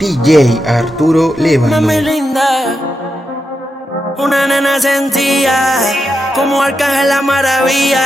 DJ Arturo Levano. Mami linda, una nena sencilla, como arcángel la maravilla.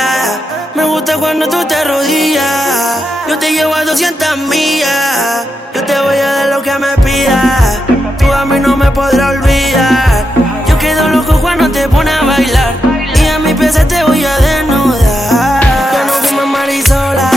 Me gusta cuando tú te rodillas, yo te llevo a 200 millas. Yo te voy a dar lo que me pidas, tú a mí no me podrás olvidar. Yo quedo loco cuando te pones a bailar, y a mi pieza te voy a desnudar. Yo no fumo marisola,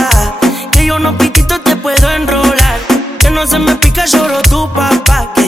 que yo no piquito te puedo enrolar. Que no se me pica, lloro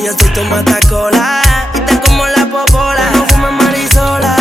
yo soy tu matacola y te como la popola. No fumes marisola,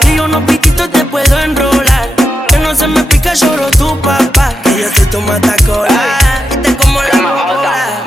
que yo no piquito te puedo enrolar. Que no se me pica, lloro tu papá. Que yo soy tu matacola y te como la popola.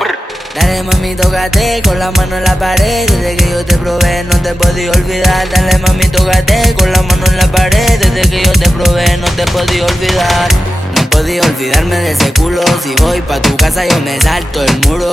Dale mami, tócate con la mano en la pared. Desde que yo te probé, no te podí olvidar. Dale mami, tócate con la mano en la pared. Desde que yo te probé, no te podí olvidar. No podí olvidarme de ese culo. Si voy pa' tu casa, yo me salto el muro.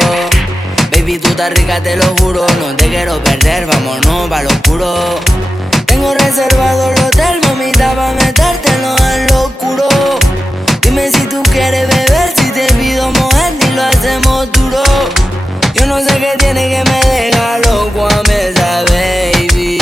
Baby, tú estás rica, te lo juro. No te quiero perder, vámonos pa' lo oscuro. Tengo reservado el hotel, mamita, pa' metértelo en lo oscuro. Dime si tú quieres beber, si te pido mojar y lo hacemos duro. Yo no sé qué tiene que me deja loco a esa baby.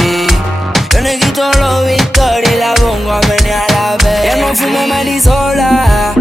Yo le quito los victorias y la pongo a menear la vez. Ya no fumo marisola,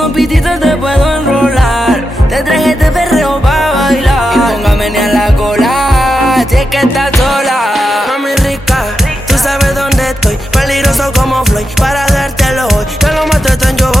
unos pititos te puedo enrolar. Te traje este perreo pa' bailar. Y pongo a menear la cola, si que estás sola. Mami rica, tú sabes dónde estoy. Peligroso como Floyd, para dártelo hoy. Te lo mato tan yo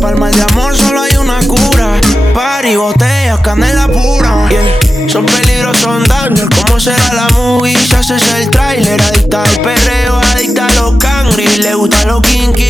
para el mal de amor solo hay una cura. Party, botellas, canela pura. Yeah. Son peligrosos, daños. ¿Cómo será la movie? Si haces el trailer. Adicta al perreo, adicta a los cangri. Le gusta los kinky,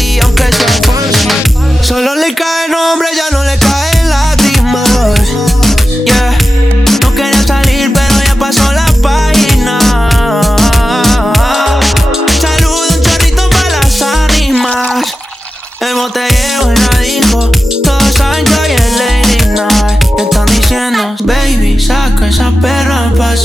y aunque sea fancy. Solo le cae nombre, ya no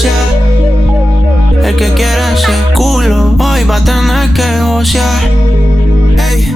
El que quiera ese culo, hoy va a tener que gocear. Ey,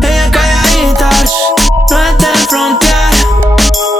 ella calladitas, no es de frontear.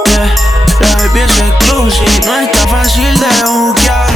Yeah, la baby es exclusive, no está fácil de buquear.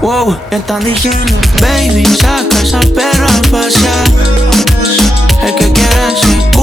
Wow, están diciendo, baby, saca esa perra a pasear. El que quiera ese culo,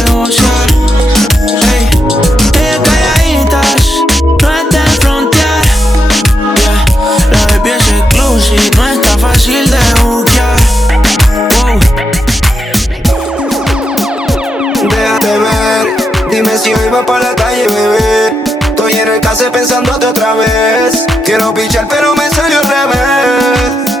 pasé pensándote otra vez. Quiero pichar, pero me salió al revés.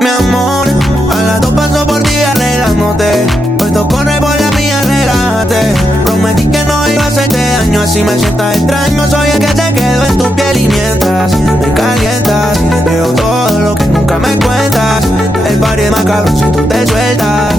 Mi amor, a las dos paso por ti arreglándote. Hoy corre por la mía, relájate. Prometí que no iba a hacerte daño, así me sientas extraño. Soy el que te quedo en tu piel y mientras me calientas, veo todo lo que nunca me cuentas. El party es más cabrón si tú te sueltas.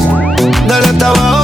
Dale hasta abajo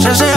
se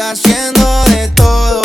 haciendo de todo.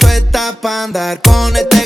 Tú estás para andar con este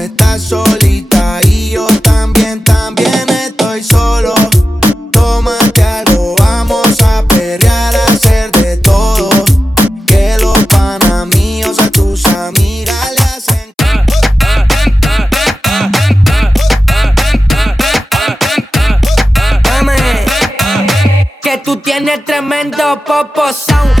Papoção.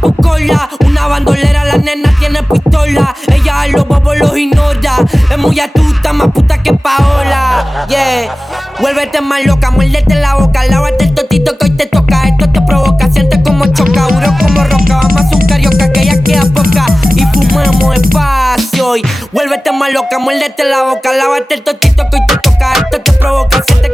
cucola. Una bandolera, la nena tiene pistola. Ella a los bobos los ignora. Es muy astuta, más puta que Paola. Yeah, vuélvete más loca, muérdete la boca. Lávate el totito que hoy te toca. Esto te provoca, siente como choca, duro como roca. Vamos a hacer un carioca que ella queda poca. Y fumamos espacio. Y vuélvete más loca, muérdete la boca. Lávate el totito que hoy te toca. Esto te provoca, siente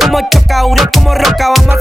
como choca, duro como roca. Vamos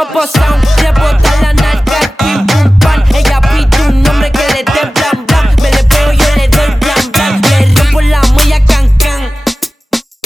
popo sound, le bota la nalga y pim pum pan. Ella pide un nombre que le dé blan blan. Me le pego, yo le doy blan blan. Le rompo la malla can can.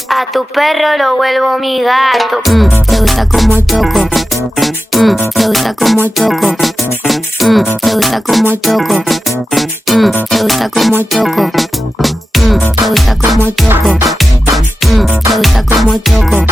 A tu perro lo vuelvo mi gato. Mm, te gusta como toco. Mm, te gusta como toco. Mm, te gusta como toco. Mm, te gusta como toco. Mm, te gusta como toco. Mm, te gusta como toco.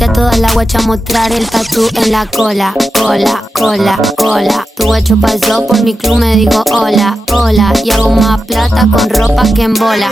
Puse a toda la guacha mostrar el tatu en la cola, cola, cola, cola. Tu guacho pasó por mi club, me dijo hola, hola. Y hago más plata con ropa que en bola.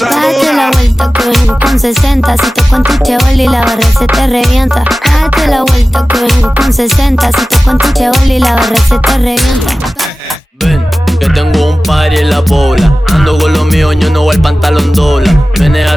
Date la vuelta que vengo con 60 Si te cuento y la barra se te revienta Date la vuelta que vengo con 60 Si te cuento y la barra se te revienta que tengo un party en la bola. Ando con los míos, yo no voy al pantalón dobla.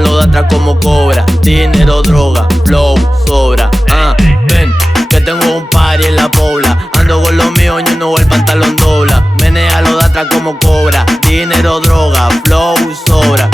lo de atrás como cobra. Dinero, droga, flow, sobra. Ah, ven, que tengo un party en la bola. Ando con los míos, yo no voy al pantalón dobla. lo de atrás como cobra. Dinero, droga, flow, sobra.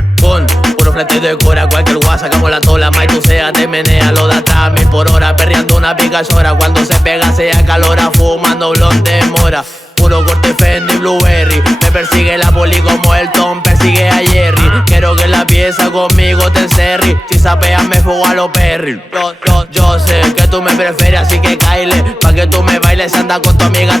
Con puro frente de cora, cualquier guasa, sacamos la tola, más tú sea, te menea, lo da atrás, mil por hora, perreando una pica llora, cuando se pega, sea calora, fumando blonde mora. Puro corte Fendi Blueberry. Me persigue la poli como el Tom persigue a Jerry. Quiero que la pieza conmigo te encerri Si sapeas me fuego a los perry. Yo, yo, yo, sé que tú me prefieres así que caile. Pa' que tú me bailes anda con tu amiga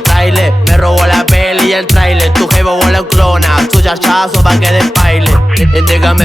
Tyler. Me robó la peli y el trailer Tu jevo bola en clona. Tu chachazo pa' que despaile.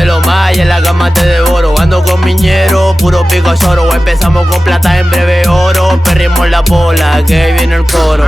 Lo más y en la cama te devoro. Ando con miñero, puro pico lloro Empezamos con plata en breve oro. Perrimos la bola, que viene el coro.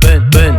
Ven, ven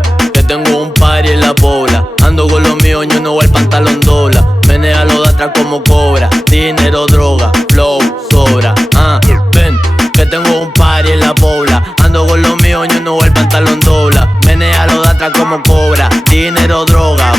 tengo un party en la bola. Ando con los míos, yo no voy al pantalón dobla. lo de atrás como cobra. Dinero, droga, flow, sobra. Ah, ven, que tengo un party en la bola. Ando con los míos, yo no voy al pantalón dobla. lo de atrás como cobra. Dinero, droga,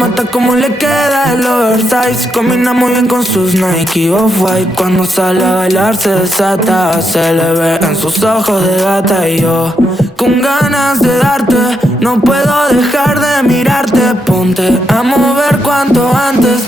mata como le queda el oversize. Combina muy bien con sus Nike Off-White Cuando sale a bailar se desata Se le ve en sus ojos de gata. Y yo con ganas de darte No puedo dejar de mirarte. Ponte a mover cuanto antes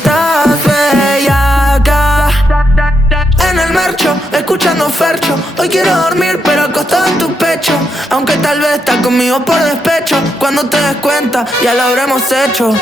escuchando Fercho Hoy quiero dormir pero acostado en tu pecho Aunque tal vez estás conmigo por despecho Cuando te des cuenta ya lo habremos hecho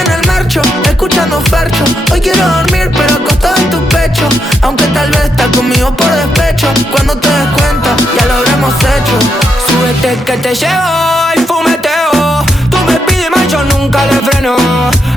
en el marcho, escuchando fercho. Hoy quiero dormir, pero acostado en tu pecho. Aunque tal vez estás conmigo por despecho. Cuando te des cuenta, ya lo habremos hecho. Súbete que te llevo el fumeteo. Tú me pides más, yo nunca le freno.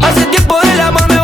Hace tiempo del amor me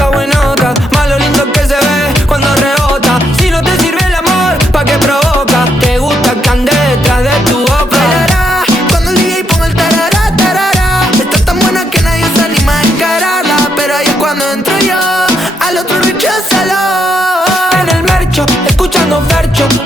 que está buenota. Más lo lindo que se ve cuando rebota. Si no te sirve el amor, ¿pa' qué provoca? Te gusta que ande detrás de tu boca.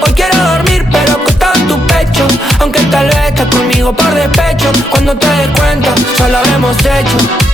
Hoy quiero dormir, pero acostado en tu pecho. Aunque tal vez estás conmigo por despecho. Cuando te des cuenta, ya lo habremos hecho.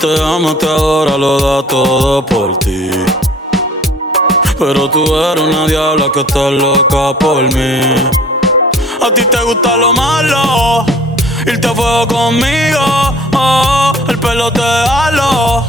Te ama, te adora, lo da todo por ti. Pero tú eres una diabla que está loca por mí. A ti te gusta lo malo irte a fuego conmigo. Oh, el pelo te halo,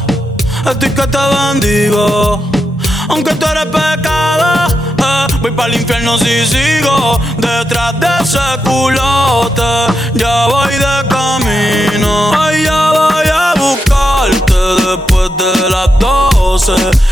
estoy que te bendigo. Aunque tú eres pecado, eh, voy para el infierno si sigo detrás de ese culote. Ya voy de camino, ay, ya voy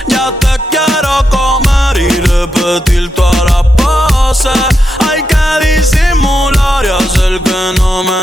Ya te quiero comer y repetir todas las poses. Hay que disimular y hacer que no me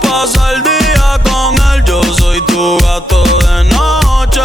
Pasa el día con él, yo soy tu gato de noche.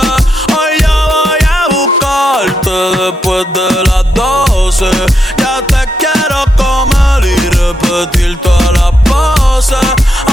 Hoy ya voy a buscarte después de las doce. Ya te quiero comer y repetir todas las poses.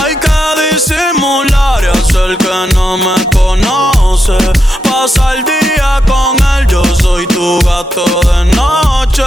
Hay que disimular y hacer que no me conoce. Pasa el día con él, yo soy tu gato de noche.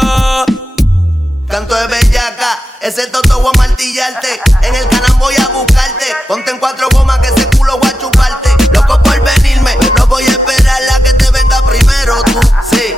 Canto de bellaca, ese toto voy a martillarte. En el canal voy a buscarte. Ponte en cuatro gomas que ese culo voy a chuparte. Loco por venirme, no voy a esperar a que te venga primero. Tú, sí.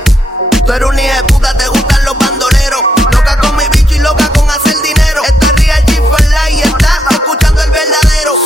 Tú eres un hijo de puta, te gustan los bandoleros. Loca con mi bicho y loca con hacer dinero. Está real G for life y está escuchando el verdadero.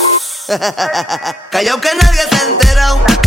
Callao que nadie se ha enterado.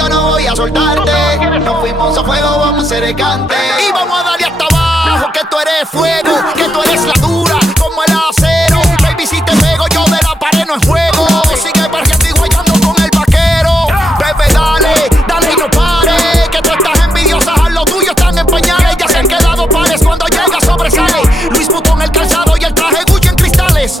Y vamos a darle hasta abajo Que tú eres fuego, que tú eres la dura Como el acero. Baby, si te pego yo de la pared no es juego. Sigue perdiendo y guayando con el vaquero. Bebé, dale, dale y no pare Que tú estás envidiosa, a lo tuyo están en pañales. Ya se han quedado pares cuando llega sobresale. Luis Butón el calzado y el traje Gucci en cristales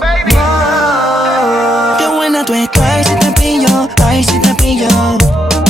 Qué buena tú estás, si te pillo, ay, si te pillo.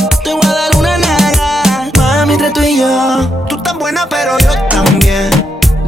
Mami, entre tú y yo. Tú tan buena, pero yo también.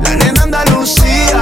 La nena Andalucía.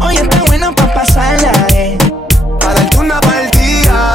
Hoy está bueno pa' pasarla, eh. Para darte una partida.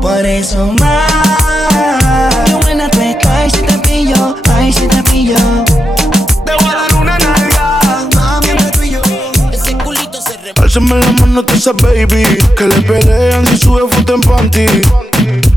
Por eso más. Qué buena tú estás, si te pillo, ay, si te pillo. Te voy a dar una nalga. Mami, entre tú y yo. Ese culito se re... Álzame la mano a esa baby Que le pelean si sube foto en panty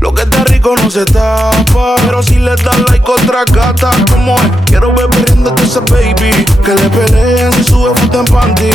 Lo que está rico no se tapa Pero si le das like otra gata Como es, quiero ver riendo a esa baby Que le pelean si sube foto en panty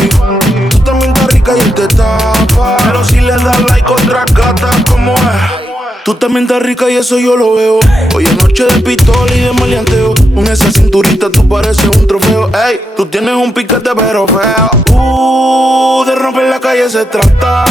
Tú también estás rica y él te tapa Pero si le das like otra gata Como es Tú también estás rica y eso yo lo veo. Hoy es noche de pistola y de maleanteo. Con esa cinturita tú pareces un trofeo. Ey, tú tienes un piquete pero feo. Uh, de romper la calle se trata.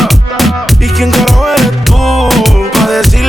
¿Y quién carajo eres tú? Pa' decirle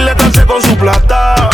con su plata.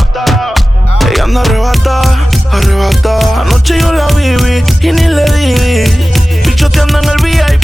Ella anda arrebata, arrebata. Anoche yo la viví y ni le di. Bichoteando en el VIP.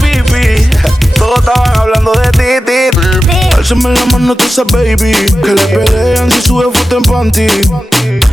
Todos estaban hablando de ti, ti. Álzame la mano a esa baby Que le pelean si sube foto en panty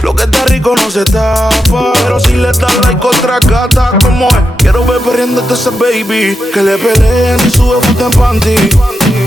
Lo que está rico no se tapa Pero si le das like otra gata Como es, quiero ver perdiendo a esa baby Que le pelean si sube foto en panty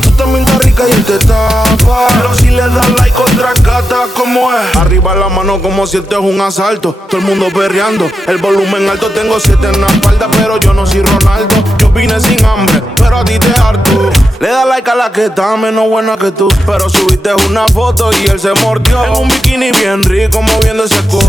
Tú también estás rica y él te tapa. Pero si le das like otra gata Como es, arriba la mano como si este es un asalto. Todo el mundo perreando, el volumen alto Tengo siete en la espalda pero yo no soy Ronaldo. Yo vine sin hambre, pero a ti te harto. Le da like a la que está menos buena que tú. Pero subiste una foto y él se mordió. En un bikini bien rico moviendo ese cu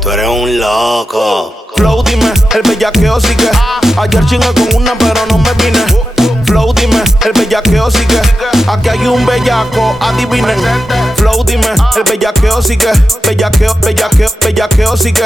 Tú eres un loco. Flow, dime, el bellaqueo sigue. Ayer chingué con una pero no me vine. Flow, dime, el bellaqueo sigue. Aquí hay un bellaco, adivinen. Flow, dime, el bellaqueo sigue. Bellaqueo, bellaqueo, bellaqueo sigue.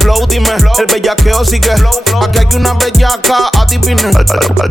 Flow, dime, el bellaqueo sigue. Aquí hay una bellaca, adivinen.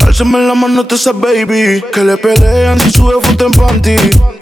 Álzame la mano esa baby Que le pelean si sube foto en panty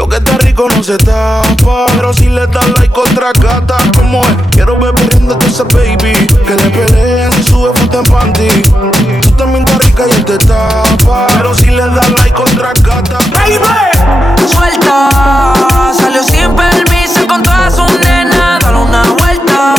lo que está rico no se tapa. Pero si le das like otra gata, como es. Quiero ver perdiéndote esa baby. Que le peleen si sube foto en panty. Tú también estás rica y él te tapa. Pero si le das like otra gata, baby. Suelta, salió sin permiso con todas sus nenas. Dale una vuelta.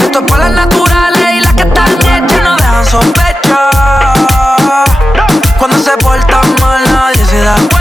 Esto es para las naturales y las que están hechas no dejan sospecha. Cuando se portan mal, nadie se da cuenta.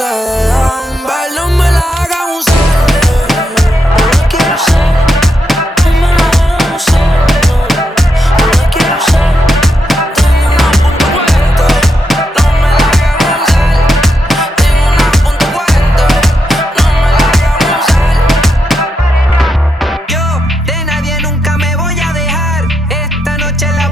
se dejan. Me la hagan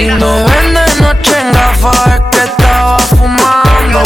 Si no vende noche en gafa es que estaba fumando.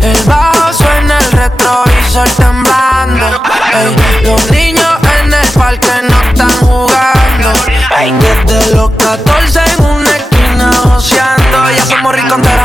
El bajo suena el retrovisor temblando. Ey, los niños en el parque no están jugando. Ey, desde los 14 en una esquina joseando. Ya somos rinconeros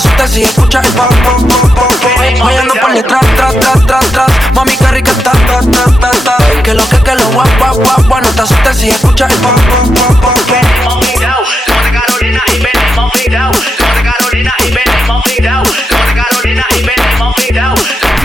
si escuchas el pop, pop, pop, pop, pop. por detrás, tras, tras, tras, tras. Mami, qué rica está, ta, ta, ta, ta. Que lo que, que lo guap, guap, guap, guap. No te asustes si escuchas el pop, pop. Carolina y venimos down. Carolina y venimos down. Carolina y venimos down.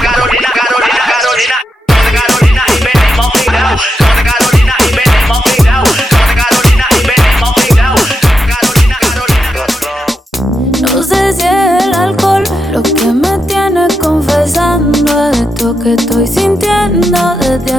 Carolina, Carolina, Carolina. Carolina y venimos down. Carolina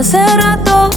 hace rato.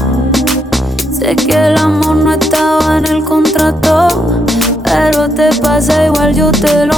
Sé que el amor no estaba en el contrato pero te pasa igual, yo te lo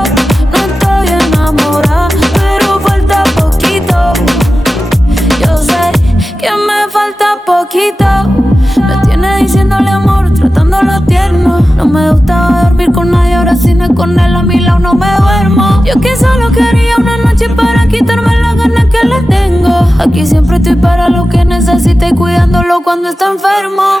Aquí siempre estoy para lo que necesite y cuidándolo cuando está enfermo.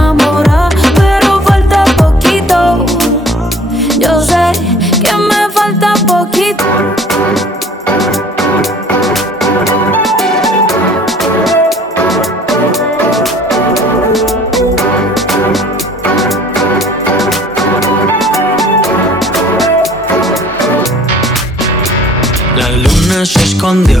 Escondió,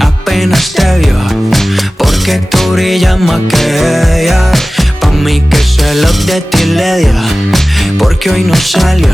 apenas te vio, porque tú brillas más que ella. Pa' mí que lo de ti le dio, porque hoy no salió,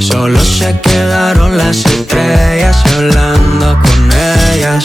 solo se quedaron las estrellas hablando con ellas.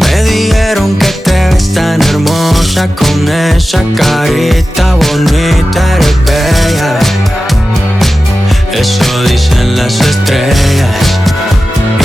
Me dijeron que te ves tan hermosa con esa carita bonita, eres bella. Eso dicen las estrellas.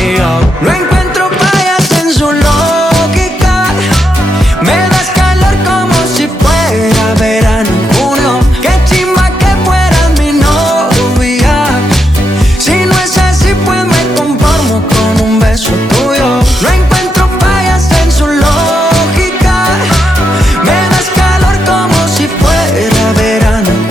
Y yo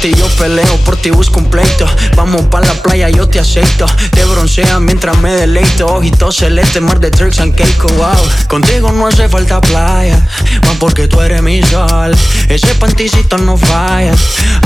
ti yo peleo, por ti busco un pleito. Vamos pa' la playa, yo te aceito. Te broncea mientras me deleito. Ojitos celeste, mar de tricks and cake, wow. Contigo no hace falta playa, más porque tú eres mi sol. Ese panticito no falla,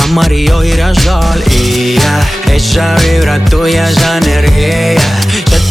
amarillo girasol. Y ya, esa vibra tuya, esa energía,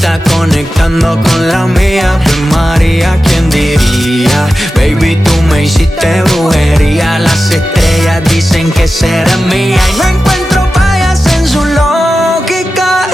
está conectando con la mía. Pues María, ¿quién diría? Baby, tú me hiciste brujería. Las estrellas dicen que será mía. Y no encuentro fallas en su lógica.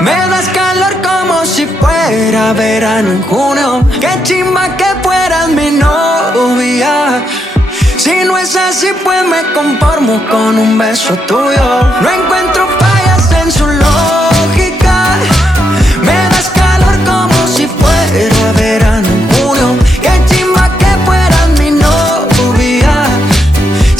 Me das calor como si fuera verano en junio. Qué chimba que fueras mi novia. Si no es así, pues me conformo con un beso tuyo. No encuentro fallas en su lógica.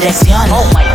Dirección.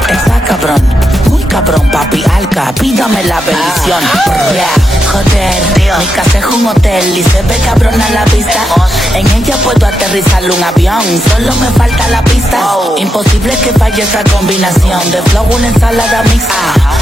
Esa cabrón, muy cabrón, papi alca, pídame la bendición. Yeah, joder, mi casa es un hotel y se ve cabrón a la vista. En ella puedo aterrizar un avión, solo me falta la pista. Imposible que falle esa combinación de flow, una ensalada mixta.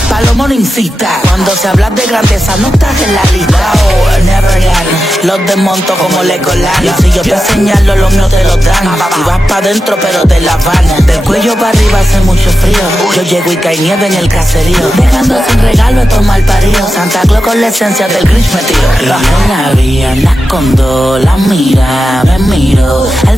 Palomo no incita, cuando se habla de grandeza no estás en la lista. Oh, Neverland, los desmonto como le colan. Y si yo te señalo, los míos te lo dan. Y vas pa' dentro, pero te la van. Del cuello para arriba hace mucho frío. Yo llego y cae nieve en el caserío. Dejando sin regalo tomar parido. Santa Claus con la esencia del. Y yo la vi, anda con la mira, me miro. El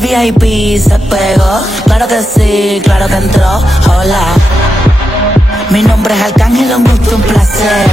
VIP se pegó. Claro que sí, claro que entró. Hola. Mi nombre es Arcángel, un gusto, un placer.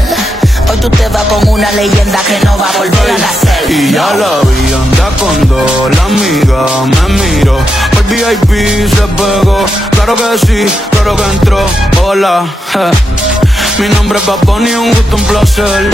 Hoy tú te vas con una leyenda que no va a volver a nacer. Y ya la vi, anda con la amiga me miró. El VIP se pegó, claro que sí, claro que entró. Hola, je. mi nombre es Bad Bunny, un gusto, un placer.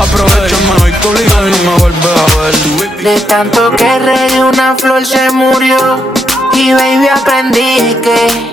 Aprovechame hoy que obligado y no me vuelves a ver. De tanto que una flor se murió y baby aprendí que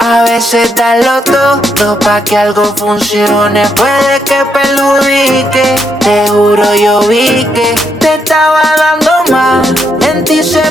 a veces darlo todo pa' que algo funcione puede que perjudique. Te juro yo vi que te estaba dando más. En ti se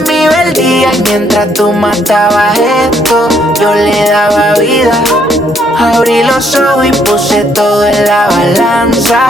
y mientras tú matabas esto, yo le daba vida. Abrí los ojos y puse todo en la balanza.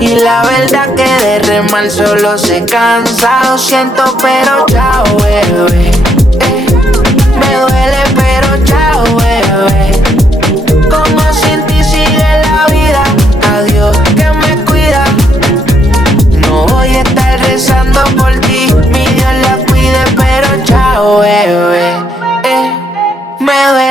Y la verdad que de remar solo se cansa. Lo siento, pero chao, bebé. Eh, me duele, pero chao, bebé.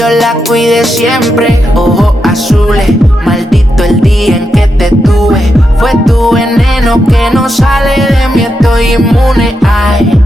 Dios la cuide siempre. Ojos azules, maldito el día en que te tuve. Fue tu veneno que no sale de mí, estoy inmune. Ay,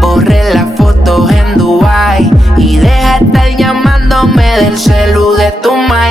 borré las fotos en Dubai y deja de estar llamándome del celu de tu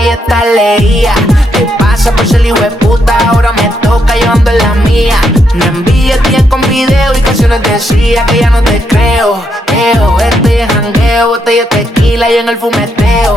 esta leía. Te pasa por ser hijo de puta, ahora me toca llevando en la mía. Me envías día con video y canciones decía que ya no te creo. Estoy en jangueo, botella tequila y en el fumeteo.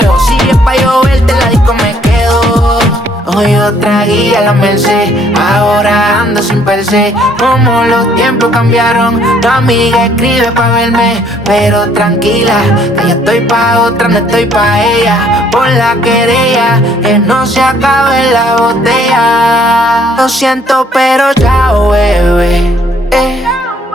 Eo, si es pa' llover, te la disco me quedo. Hoy otra guía la merced, ahora ando sin per se. Como los tiempos cambiaron, tu amiga escribe pa' verme, pero tranquila, que yo estoy pa' otra, no estoy pa' ella. Por la querella, que no se acabe la botella. Lo siento, pero chao, bebé. Eh,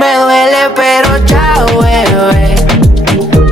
me duele, pero chao, bebé.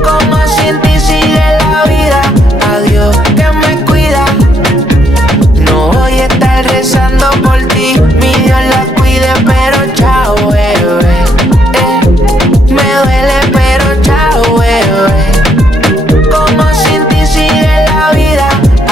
Como sin ti sigue la vida, adiós, que me cuida. No voy a estar rezando por ti, mi Dios la cuide, pero chao, bebé. Eh, me duele, pero chao, bebé. Como sin ti sigue la vida,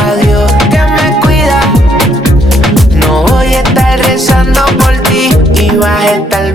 adiós, que me cuida. No voy a estar rezando por ti y vas a estar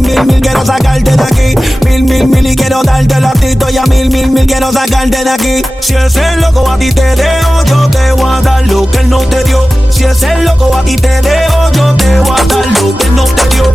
mil, mil, mil, quiero sacarte de aquí. Mil, mil, mil y quiero darte la tito. Y a mil, mil, mil, quiero sacarte de aquí. Si es el loco a ti te dejo, yo te voy a dar lo que él no te dio. Si es el loco a ti te dejo, yo te voy a dar lo que él no te dio.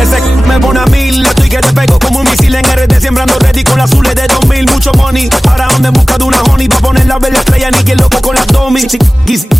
Ese me pone a mil, estoy que te pego como un misil en el Sembrando ready con las azules de 2000, mucho money. Para donde en busca de una honey Pa' poner la vela estrella, ni que loco con las domis Si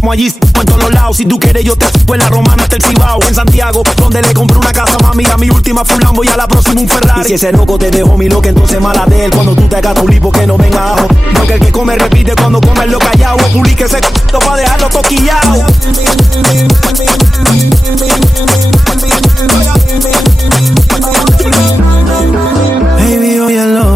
como allí, en todos los lados. Si tú quieres yo te fue la romana hasta el Cibao En Santiago, donde le compré una casa mami A mi última fue un Lambo y a la próxima un Ferrari. Y si ese loco te dejó mi loco, entonces mala de él. Cuando tú te hagas tu lipo que no venga ajo. No que el que come repite cuando come lo callado O publique ese c*** pa' dejarlo toquillado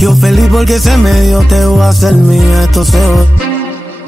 Yo feliz porque se me dio, te voy a hacer mía, esto se va.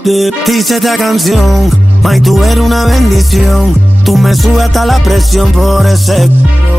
De- Dice esta canción, May, tú eres una bendición. Tú me subes hasta la presión por ese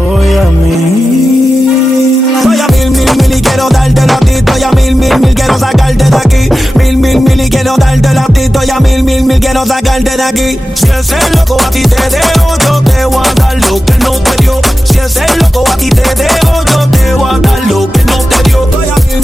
voy a mil. Voy a mil, mil, mil y quiero darte la ti. Estoy a mil, mil, mil, quiero sacarte de aquí. Mil, mil, mil y quiero darte la ti. Estoy a mil, mil, mil, quiero sacarte de aquí. Si ese loco a ti te dejo, yo te voy a dar lo que no te dio. Si ese loco a ti te dejo, yo te voy a dar lo que no te dio.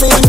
me.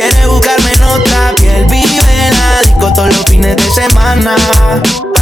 Quiere buscarme en otra piel. Vive en la disco todos los fines de semana.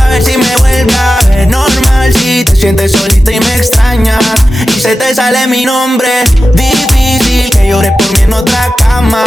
A ver si me vuelve a ver normal. Si te sientes solita y me extrañas. Y se te sale mi nombre. Difícil que llores por mí en otra cama.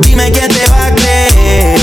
Dime quién te va a creer.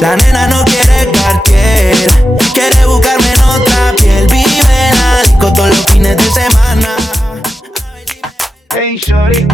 La nena no quiere cartier. Quiere buscarme en otra piel. Vive en la disco todos los fines de semana. Hey, shorty.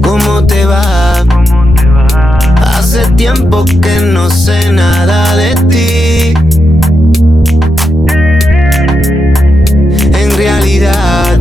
¿Cómo te va? Hace tiempo que no sé nada de ti. En realidad,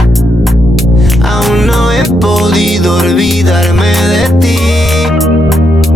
aún no he podido olvidarme de ti.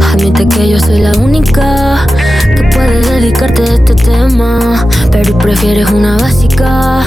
Admite que yo soy la única que puede dedicarte a este tema. Pero prefieres una básica,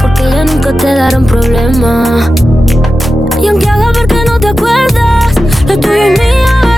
porque ya nunca te dará un problema. Y aunque haga ver que no te acuerdas, lo tuyo y mío.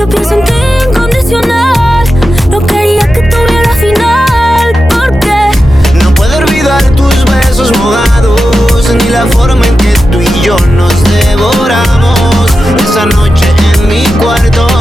Yo pienso en ti incondicional. No quería que tuviera final, porque No puedo olvidar tus besos mojados, ni la forma en que tú y yo nos devoramos. Esa noche en mi cuarto.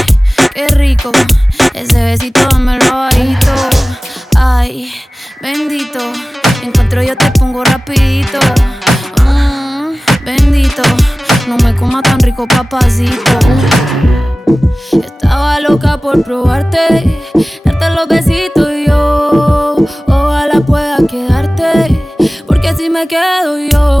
Darte los besitos y yo. Ojalá pueda quedarte, porque si me quedo yo.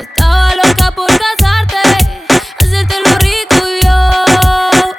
Estaba loca por casarte, hacerte lo rico y yo.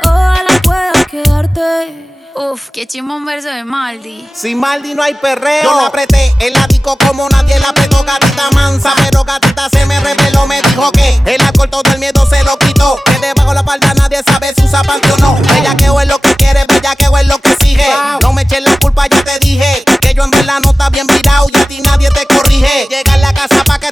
Ojalá pueda quedarte. Uf, qué chimón verso de Maldi. Sin Maldi no hay perreo. Yo la apreté el ático como nadie la apretó. Gatita mansa, pero gatita se me reveló. Me dijo que el alcohol todo el miedo se lo quitó. Que debajo la palda nadie sabe si usa panty o no. Bellaqueo es lo que quiere, bellaqueo es lo que exige. No me eches la culpa, ya te dije. Que yo en verdad no está bien virado y a ti nadie te corrige. Llega a la casa pa' que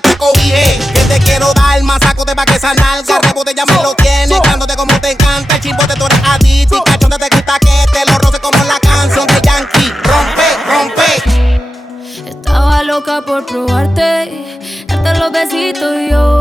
te cobije. Que te quiero dar más saco de pa' que esa nalga. Rebote ya me lo tienes. Cándote como te encanta. El chimbote tú eres adicto. Y cachonde te gusta que te lo roce como la canción de Yankee. Rompe, rompe. Estaba loca por probarte, darte los besitos y yo.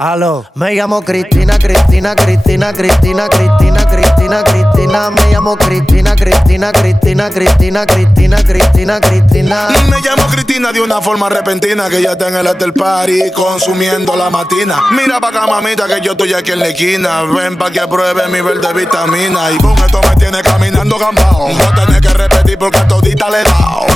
Aló, me llamo Cristina, Cristina, Cristina, Cristina, Cristina, Cristina, Cristina, me llamo Cristina, Cristina, Cristina, Cristina, Cristina, Cristina, Cristina. Me llamo Cristina de una forma repentina que ya está en el after party consumiendo la matina. Mira pa' acá, mamita, que yo estoy aquí en la esquina. Ven pa' que pruebe mi verde vitamina. Y con esto me tiene caminando gambao. No tenés que repetir porque a todita le he dado.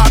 A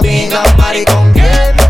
Amiga Mari. ¿Con quién?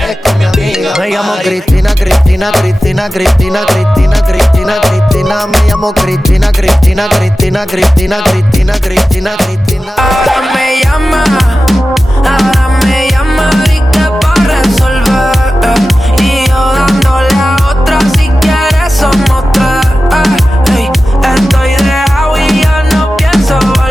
Es con mi amiga Me llamo Cristina, Cristina, Cristina, Cristina, Cristina, Cristina, Cristina. Me llamo Cristina, Cristina, Cristina, Cristina, Cristina, Cristina, Cristina. Ahora me llama, ahora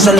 sa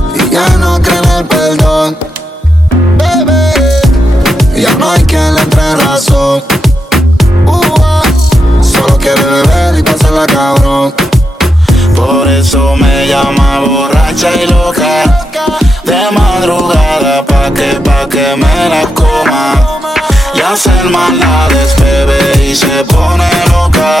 enferma, la despebe y se pone loca.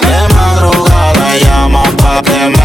De madrugada llama pa' que me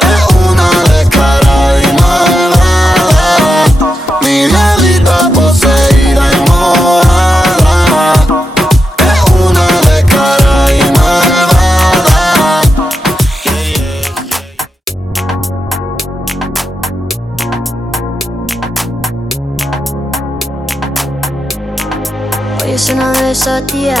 días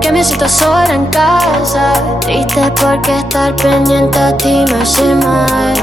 que me siento sola en casa. Triste porque estar pendiente a ti me hace mal.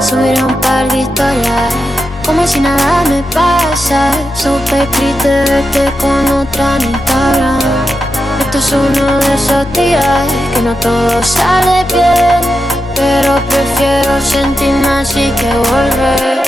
Subir un par de historias como si nada me pasa. Súper triste verte con otra en Instagram. Esto es uno de esos días que no todo sale bien, pero prefiero sentirme así que volver.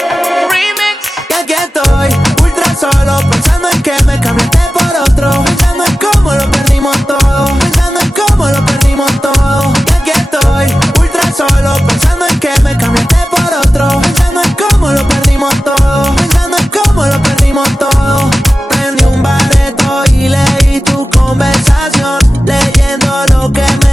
Ya que estoy ultra solo Pensando en que me cambiaste por otro cómo lo perdimos todo. Pensando en cómo lo perdimos todo. Ya que estoy ultra solo Pensando en que me cambiaste por otro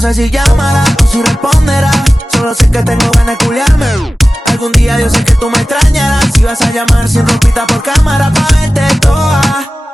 sé si llamará o si responderá. Solo sé que tengo ganas de culiarme. Algún día yo sé que tú me extrañarás. Si vas a llamar sin ropita por cámara pa' verte toda.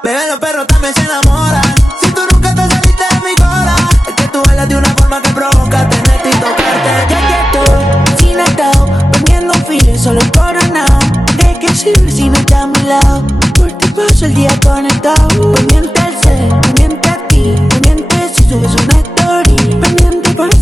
Bebé, los perros también se enamoran. Si tú nunca te saliste de mi cora Es que tú bailas de una forma que provoca tenerte y tocarte. Ya que estoy sin atado Poniendo fines solo coronado. ¿De qué sirve si no está a mi lado? Por ti paso el día conectado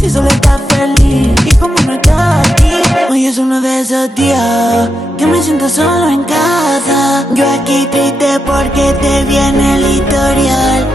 si solo estás feliz Y como no estás aquí. Hoy es uno de esos días Que me siento solo en casa. Yo aquí triste porque te viene el historial.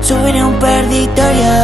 Subiré un perditorio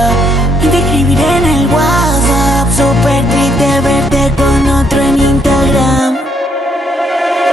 Y te escribiré en el WhatsApp. Súper triste verte con otro en Instagram.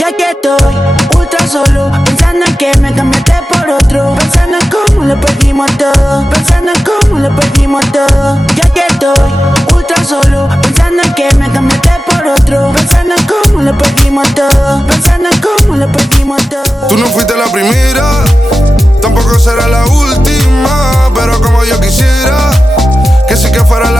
Ya que estoy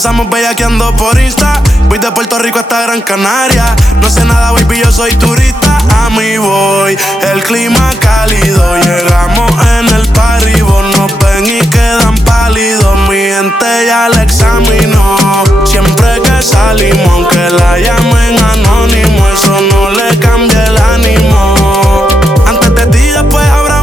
Empezamos bellaqueando por Insta. Voy de Puerto Rico hasta Gran Canaria. No sé nada, baby, yo soy turista. A mí voy, el clima cálido. Llegamos en el party, vos nos ven y quedan pálidos. Mi gente ya la examinó. Siempre que salimos, aunque la llamen anónimo, eso no le cambia el ánimo. Antes de ti, después habrá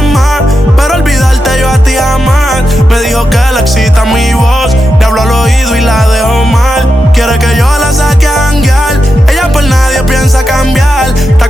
más. Pero olvidarte yo a ti jamás. Me dijo que le excita mi voz.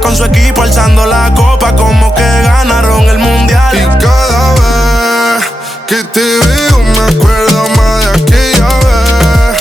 Con su equipo alzando la copa como que ganaron el mundial. Y cada vez que te veo me acuerdo más de aquella vez.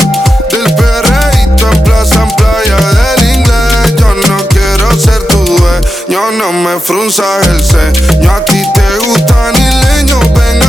Del perreíto en plaza, en playa del inglés Yo no quiero ser tu dueño, no me frunzas el ceño. A ti te gustan isleños, venga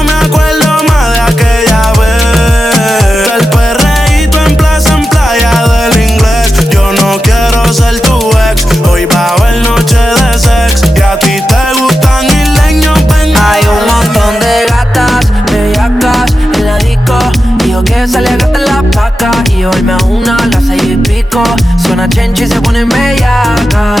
paca y hoy me una a las seis y pico. Suena chencho y se ponen bellacas.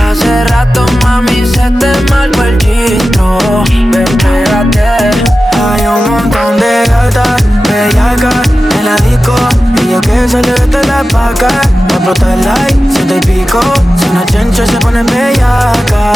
Hace rato, mami, se te marcó el chistro. Ven, pégate. Hay un montón de gatas, bellacas en la disco Y yo que le vete la paca Me explota el like, ciento y pico Si una chencha se pone bellaca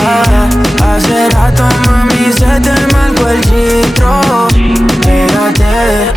Hace rato, mami, se te marcó el chistro Pégate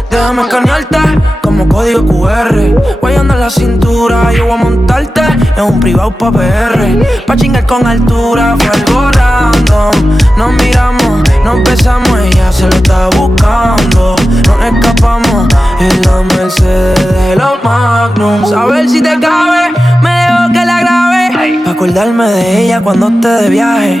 Déjame escanearte como código QR Guayando la cintura, yo voy a montarte En un privado pa' PR Pa' chingar con altura, fue algo random Nos miramos, nos besamos, ella se lo está buscando. Nos escapamos en la Mercedes de los Magnums. A ver si te cabe, me dejo que la grabe. Pa' acordarme de ella cuando esté de viaje.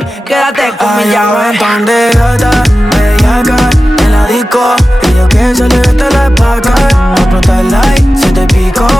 Quédate con mi llave. Disco. Y yo que se le la. Explota el like, se te pico.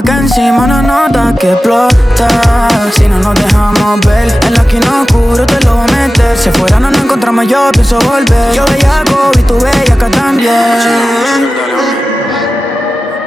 La paca encima, una nota que explota. Si no nos dejamos ver, en la esquina oscuro te lo voy a meter. Si afuera no nos encontramos, yo pienso volver. Yo veía y tú acá también.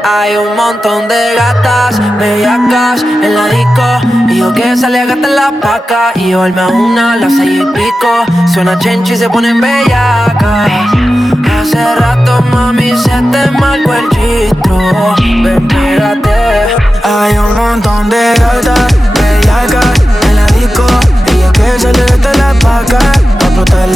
Hay un montón de gatas, bellacas en la disco Y yo que sale a gastar la paca Y llevarme a una las seis y pico Suena chencho y se ponen bellacas Hace rato mami se te marcó el chistro. Ven pégate. Hay un montón de gatas, bellacas en la disco. Y yo que sale gastar la paca. Pa' explotar el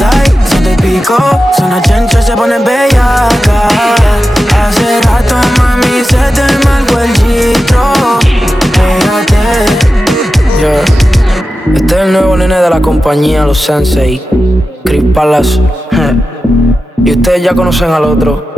like, ciento y pico. Suena chencho y se ponen bellacas Hace rato mami se te marcó el chistro. Pégate. Yeah. Este es el nuevo nene de la compañía, los Sensei, Chris Palace. Y ustedes ya conocen al otro.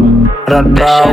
Rap, rap.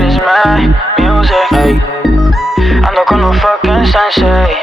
Ando con un fucking sensei,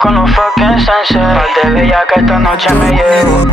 con un fucking sensei. Parte de ella que esta noche me llevo.